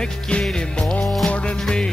make any more than me.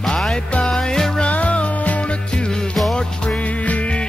Might buy a two or three.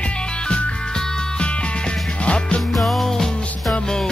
Up and down, stumble,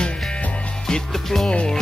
hit the floor.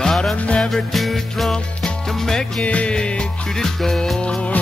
But I'm never too drunk to make it to the door.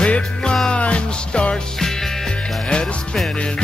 Red spinning.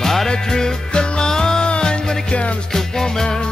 But I droop the line when it comes to woman.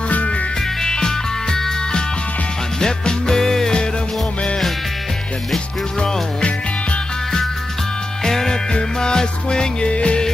I never met a woman that makes me wrong. And I do my swinging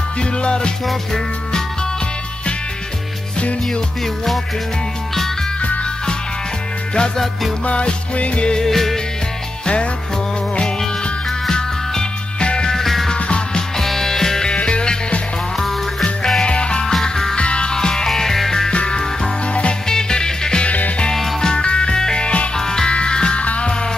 I do a lot of talking, soon you'll be walking. Cause I do my swinging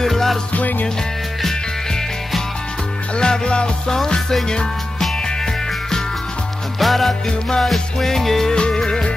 do a lot of swinging, I love a lot of song singing, but I do my swinging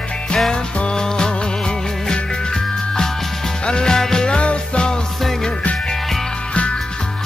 at home. I love a love song singing.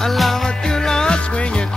I love a do love swinging.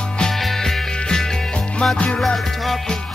My do love talking.